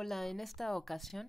Hola, en esta ocasión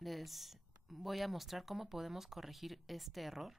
les voy a mostrar cómo podemos corregir este error.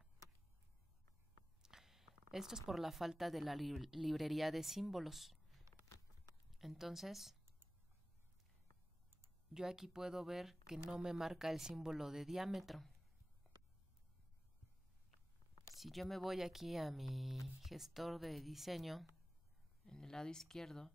Esto es por la falta de la librería de símbolos. Entonces, yo aquí puedo ver que no me marca el símbolo de diámetro. Si yo me voy aquí a mi gestor de diseño, en el lado izquierdo,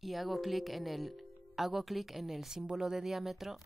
y hago clic en el hago clic en el símbolo de diámetro,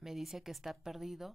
me dice que está perdido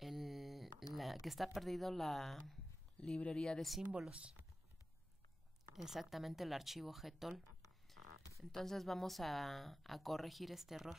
el, que está perdido la librería de símbolos. Exactamente el archivo GTOL. Entonces vamos a, a corregir este error.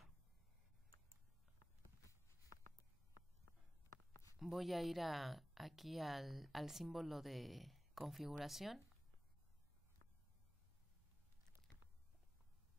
Voy a ir a, aquí al, al símbolo de configuración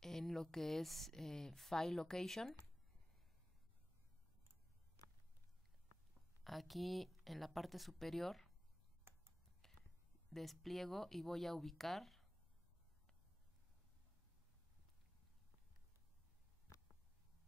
en lo que es eh, File Location. Aquí en la parte superior despliego y voy a ubicar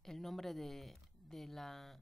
el nombre de, de la,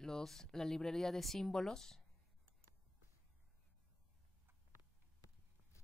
los, la librería de símbolos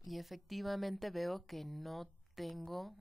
y efectivamente veo que no tengo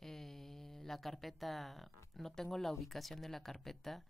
eh, la carpeta, no tengo la ubicación de la carpeta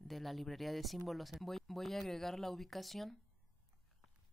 de la librería de símbolos. Voy, voy a agregar la ubicación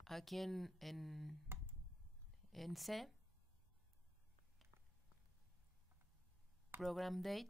aquí en, en, en C, Program Date,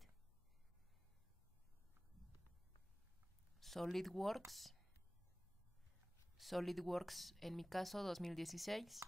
SolidWorks, SolidWorks en mi caso 2016.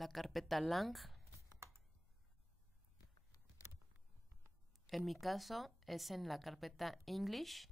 La carpeta lang. En mi caso es en la carpeta English.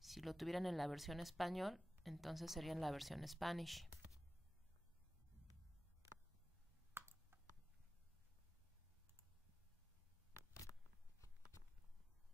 Si lo tuvieran en la versión español, entonces sería en la versión Spanish.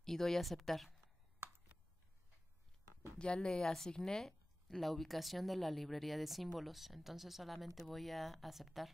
Y doy a aceptar. Ya le asigné la ubicación de la librería de símbolos, entonces solamente voy a aceptar.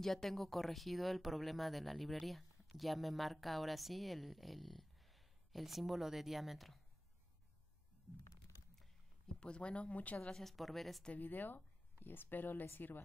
Ya tengo corregido el problema de la librería. Ya me marca ahora sí el, el, símbolo de diámetro. Y pues bueno, muchas gracias por ver este video y espero les sirva.